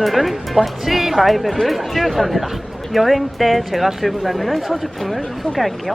오늘은 왓치 마이백을 찍을 겁니다. 여행 때 제가 들고 다니는 소지품을 소개할게요.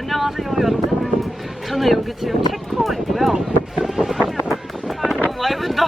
안녕하세요, 여러분. 저는 여기 지금 체코이고요. 아, 너무 많이 분다.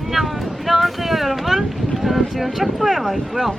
안녕, 안녕하세요, 여러분. 저는 지금 체코에 와 있고요.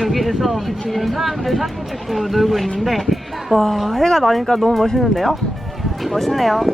여기에서 지금 사람들 사진 찍고 놀고 있는데 와, 해가 나니까 너무 멋있는데요? 멋있네요.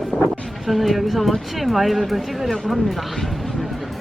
저는 여기서 워치 마이백을 찍으려고 합니다.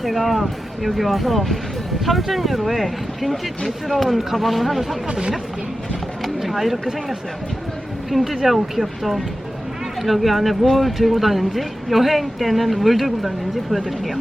제가 여기 와서 3,000유로에 빈티지스러운 가방을 하나 샀거든요. 자, 이렇게 생겼어요. 빈티지하고 귀엽죠? 여기 안에 뭘 들고 다니는지, 여행 때는 뭘 들고 다니는지 보여드릴게요.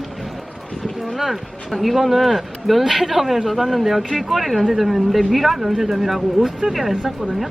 이거는, 이거는 면세점에서 샀는데요. 길거리 면세점이었는데, 미라 면세점이라고 오스트리아에서 샀거든요.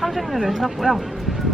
3,000유로에서 샀고요.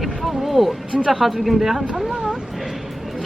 이쁘고, 진짜 가죽인데 한 3만 원?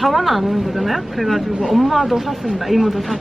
4만 원안 오는 거잖아요? 그래가지고 엄마도 샀습니다. 이모도 사고.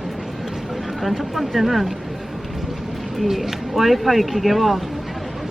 일단 첫 번째는 이 와이파이 기계와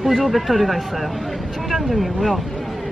보조 배터리가 있어요. 충전 중이고요.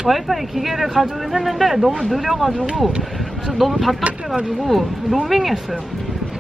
와이파이 기계를 가져오긴 했는데 너무 느려가지고 저 너무 답답해가지고 로밍했어요.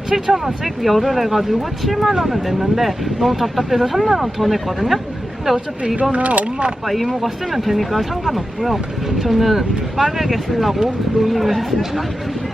7,000원씩 열을 해가지고 7만원을 냈는데 너무 답답해서 3만원 더 냈거든요? 근데 어차피 이거는 엄마, 아빠, 이모가 쓰면 되니까 상관없고요. 저는 빠르게 쓰려고 로밍을 했습니다.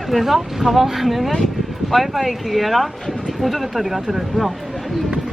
그래서 가방 안에는 와이파이 기계랑 보조 배터리가 들어있고요.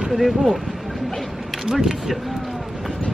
그리고 물티슈.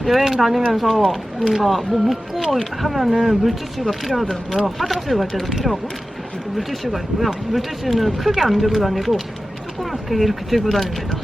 여행 다니면서 뭔가 뭐 묻고 하면은 물티슈가 필요하더라고요. 화장실 갈 때도 필요하고 물티슈가 있고요. 물티슈는 크게 안 들고 다니고 조그맣게 이렇게 들고 다닙니다.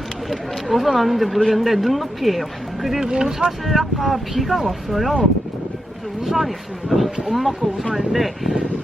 어디서 나는지 모르겠는데 눈높이에요. 그리고 사실 아까 비가 왔어요. 우산이 있습니다. 엄마 거 우산인데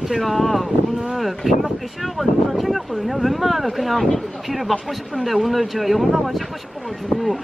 제가 오늘 비 맞기 싫어가지고 우산 챙겼거든요. 웬만하면 그냥 비를 맞고 싶은데 오늘 제가 영상을 찍고 싶어가지고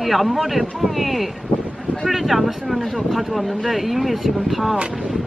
이 앞머리에 뽕이 풀리지 않았으면 해서 가져왔는데 이미 지금 다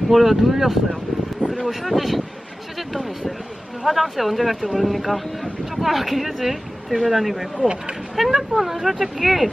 머리가 눌렸어요. 그리고 휴지, 휴지통이 있어요. 화장실 언제 갈지 모르니까 조그맣게 휴지 들고 다니고 있고 핸드폰은 솔직히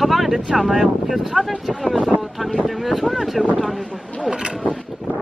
가방에 넣지 않아요. 계속 사진 찍으면서 다니기 때문에 손을 들고 다니고 있고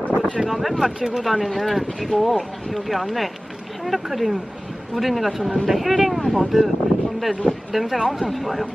그리고 제가 맨날 들고 다니는 이거 여기 안에 핸드크림 우린이가 줬는데 힐링버드 근데 노- 냄새가 엄청 좋아요.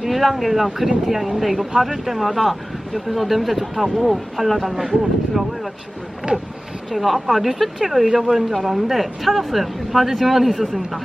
일랑일랑 그린티 향인데 이거 바를 때마다 옆에서 냄새 좋다고 발라달라고 주라고 해가지고 있고 제가 아까 립스틱을 잊어버린 줄 알았는데 찾았어요. 바지 주머니에 있었습니다.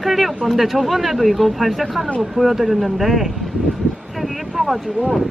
클리오 건데 저번에도 이거 발색하는 거 보여드렸는데 색이 예뻐가지고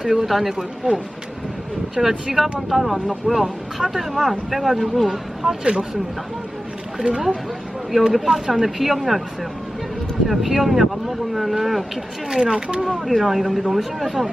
들고 다니고 있고 제가 지갑은 따로 안 넣고요. 카드만 빼가지고 파우치에 넣습니다. 그리고 여기 파우치 안에 비염약 있어요. 제가 비염약 안 먹으면은 기침이랑 콧물이랑 이런 게 너무 심해서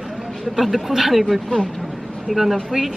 일단 넣고 다니고 있고 이거는 V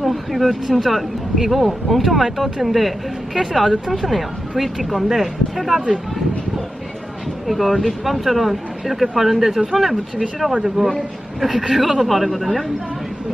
아 이거 진짜 이거 엄청 많이 떨어뜨리는데 케이스가 아주 튼튼해요. VT 건데 세 가지 이거 립밤처럼 이렇게 바르는데 저 손에 묻히기 싫어가지고 이렇게 긁어서 바르거든요.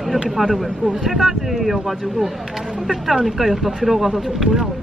이렇게 바르고 있고 세 가지여가지고 컴팩트하니까 여기다 들어가서 좋고요.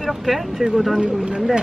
이렇게 들고 다니고 있는데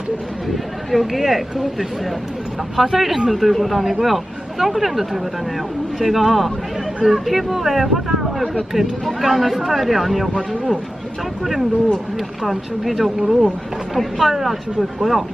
여기에 그것도 있어요. 아, 바셀린도 들고 다니고요. 선크림도 들고 다녀요. 제가 그 피부에 화장을 그렇게 두껍게 하는 스타일이 아니어가지고 선크림도 약간 주기적으로 덧발라주고 있고요.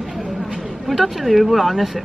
불터치도 일부러 안 했어요.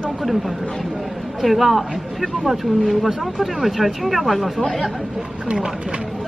선크림 바르라고. 제가 피부가 좋은 이유가 선크림을 잘 챙겨 발라서 그런 것 같아요.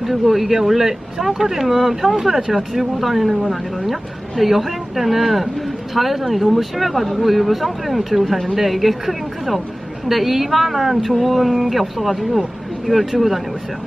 그리고 이게 원래 선크림은 평소에 제가 들고 다니는 건 아니거든요. 근데 여행 때는 자외선이 너무 심해가지고 일부러 선크림을 들고 다니는데 이게 크긴 크죠. 근데 이만한 좋은 게 없어가지고 이걸 들고 다니고 있어요.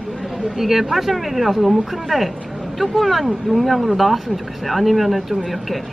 이게 80ml라서 너무 큰데 조그만 용량으로 나왔으면 좋겠어요. 아니면은 좀 이렇게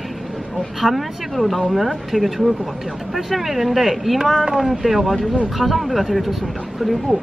어, 밤식으로 나오면 되게 좋을 것 같아요. 80ml인데 2만 원대여가지고 가성비가 되게 좋습니다. 그리고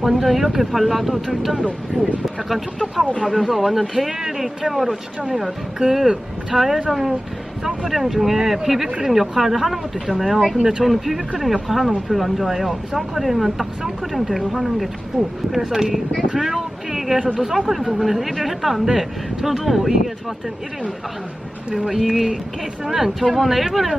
완전 이렇게 발라도 들뜸도 없고 약간 촉촉하고 가벼워서 완전 데일리템으로 추천해요. 그 자외선 선크림 중에 비비크림 역할을 하는 것도 있잖아요. 근데 저는 비비크림 역할 하는 거 별로 안 좋아해요. 선크림은 딱 선크림대로 하는 게 좋고 그래서 이 글로픽에서도 선크림 부분에서 1위를 했다는데 저도 이게 저한테는 1위입니다. 그리고 이 케이스는 저번에 일본에서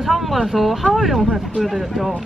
사온 거라서 하울 영상에서 보여드렸죠.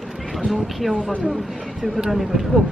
너무 귀여워가지고 들고 다니고 있고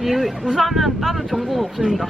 이 우산은 따로 정보가 없습니다.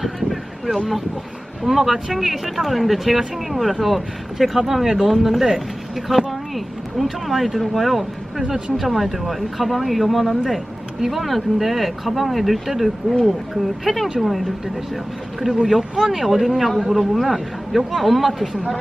우리 엄마 거. 엄마가 챙기기 싫다고 했는데 제가 챙긴 거라서 제 가방에 넣었는데 이 가방이 엄청 많이 들어가요. 그래서 진짜 많이 들어가요. 이 가방이 요만한데 이거는 근데 가방에 넣을 때도 있고 그 패딩 주머니에 넣을 때도 있어요. 그리고 여권이 어딨냐고 물어보면 여권 엄마한테 있습니다.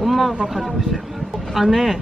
엄마가 가지고 있어요. 안에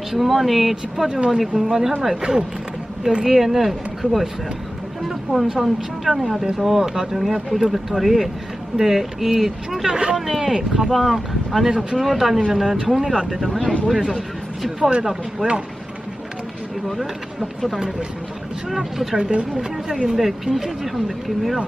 주머니, 지퍼 주머니 공간이 하나 있고 여기에는 그거 있어요. 핸드폰 선 충전해야 돼서 나중에 보조 배터리. 근데 이 충전선이 가방 안에서 들고 다니면 정리가 안 되잖아요. 그래서 지퍼에다 넣고요. 이거를 넣고 다니고 있습니다. 수납도 잘 되고 흰색인데 빈티지한 느낌이라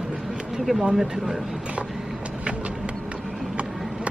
되게 마음에 들어요.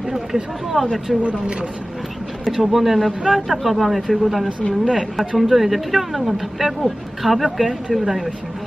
이렇게 소소하게 들고 다니고 있습니다. 저번에는 프라이타 가방에 들고 다녔었는데 아, 점점 이제 필요 없는 건 다 빼고 가볍게 들고 다니고 있습니다.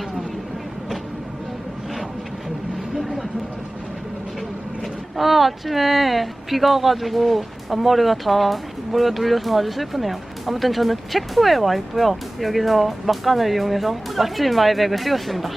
아 아침에 비가 와가지고 앞머리가 다 머리가 눌려서 아주 슬프네요. 아무튼 저는 체코에 와 있고요. 여기서 막간을 이용해서 왓츠 마이백을 찍었습니다.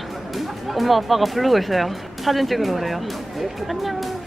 엄마 아빠가 부르고 있어요. 사진 찍으러 오래요. 안녕.